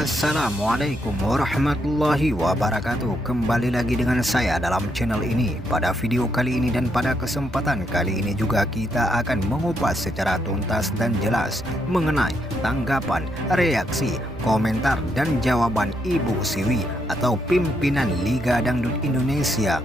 Assalamualaikum warahmatullahi wabarakatuh. Kembali lagi dengan saya dalam channel ini. Pada video kali ini dan pada kesempatan kali ini juga kita akan mengupas secara tuntas dan jelas Mengenai tanggapan, reaksi, komentar dan jawaban Ibu Siwi Atau pimpinan Liga Dangdut Indonesia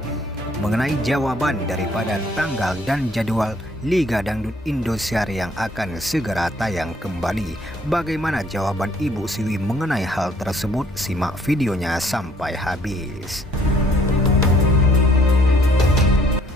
mengenai jawaban daripada tanggal dan jadwal Liga Dangdut Indosiar yang akan segera tayang kembali. Bagaimana jawaban Ibu Siwi mengenai hal tersebut? Simak videonya sampai habis.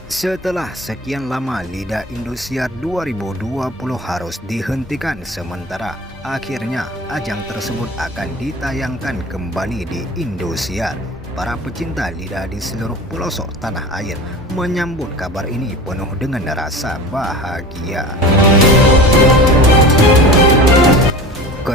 Setelah sekian lama Liga Indosiar 2020 harus dihentikan sementara, akhirnya ajang tersebut akan ditayangkan kembali di Indosiar para pecinta lidah di seluruh pelosok tanah air menyambut kabar ini penuh dengan rasa bahagia.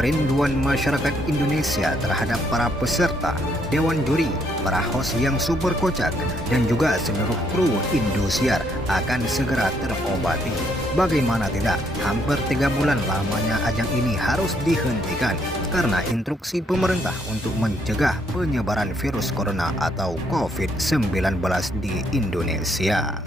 Kerinduan masyarakat Indonesia terhadap para peserta, dewan juri, para host yang super kocak, dan juga seluruh kru Indosiar akan segera terobati. Bagaimana tidak, hampir tiga bulan lamanya ajang ini harus dihentikan karena instruksi pemerintah untuk mencegah penyebaran virus corona atau COVID-19 di Indonesia.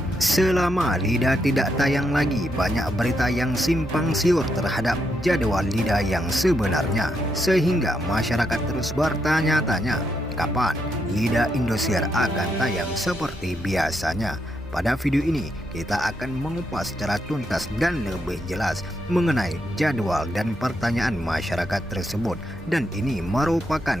Selama Lida tidak tayang lagi, banyak berita yang simpang siur terhadap jadwal Lida yang sebenarnya, sehingga masyarakat terus bertanya-tanya kapan Lida Indosiar akan tayang seperti biasanya. Pada video ini, kita akan mengupas secara tuntas dan lebih jelas mengenai jadwal dan pertanyaan masyarakat tersebut. Dan ini merupakan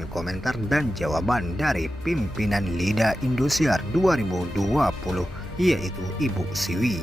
komentar dan jawaban dari pimpinan Lida Indosiar 2020, yaitu Ibu Siwi.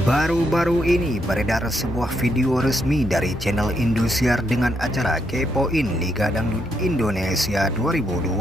Baru-baru ini beredar sebuah video resmi dari channel Indosiar dengan acara Kepoin Liga Dangdut Indonesia 2020.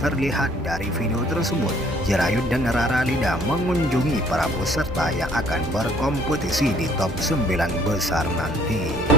Terlihat dari video tersebut, Jerayut dan Rara Lida mengunjungi para peserta yang akan berkompetisi di top 9 besar nanti.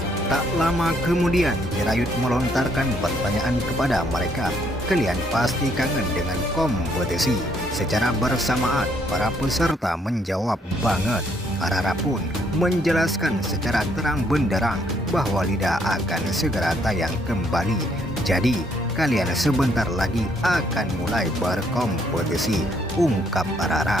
Kemudian, Jerayut melontarkan pertanyaan kepada mereka. Kalian pasti kangen dengan kompetisi. Secara bersamaan, para peserta menjawab banget. Arara pun menjelaskan secara terang benderang bahwa Lida akan segera tayang kembali. Jadi, kalian sebentar lagi akan mulai berkompetisi, ungkap Arara.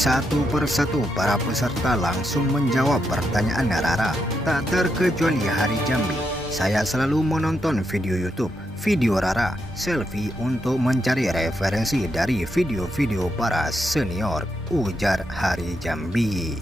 Satu persatu para peserta langsung menjawab pertanyaan Rara, tak terkecuali Hari Jambi. Saya selalu menonton video YouTube video Rara selfie untuk mencari referensi dari video-video para senior ujar Hari Jambi.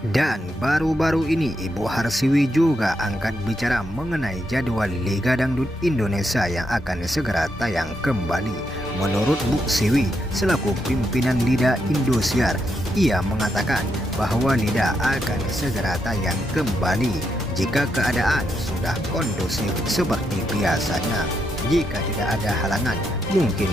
Dan baru-baru ini Ibu Harsiwi juga angkat bicara mengenai jadwal Liga Dangdut Indonesia yang akan segera tayang kembali. Menurut Bu Siwi, selaku pimpinan Lida Indosiar, ia mengatakan bahwa Lida akan segera tayang kembali jika keadaan sudah kondusif seperti biasanya. Jika tidak ada halangan, mungkin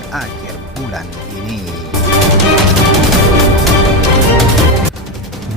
akhir bulan ini.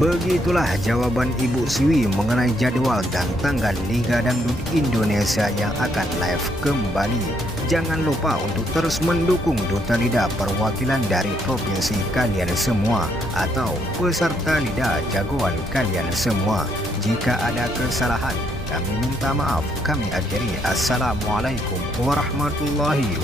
Begitulah jawaban Ibu Siwi mengenai jadwal dan tanggal Liga Dangdut Indonesia yang akan live kembali. Jangan lupa untuk terus mendukung Duta Lida perwakilan dari provinsi kalian semua atau peserta Lida jagoan kalian semua. Jika ada kesalahan, kami minta maaf. Kami akhiri. Assalamualaikum warahmatullahi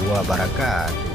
wabarakatuh.